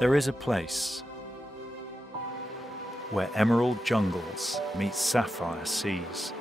There is a place where emerald jungles meet sapphire seas.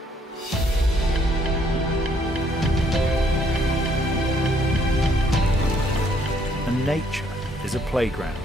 And nature is a playground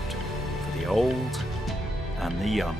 for the old and the young.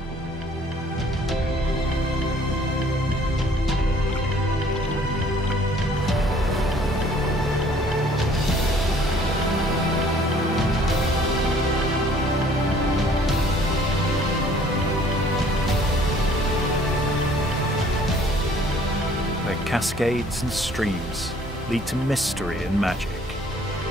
where cascades and streams lead to mystery and magic.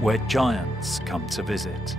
Where giants come to visit.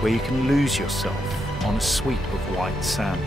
where you can lose yourself on a sweep of white sand.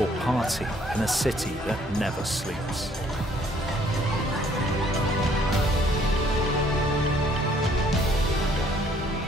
Or party in a city that never sleeps.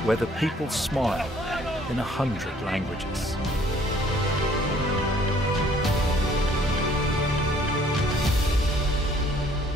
Where the people smile in a hundred languages.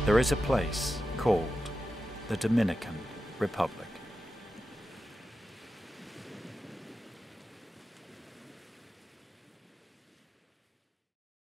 There is a place called the Dominican Republic.